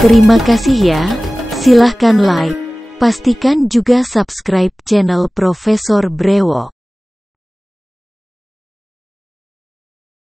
Terima kasih ya. Silahkan like. Pastikan juga subscribe channel Profesor Brewo.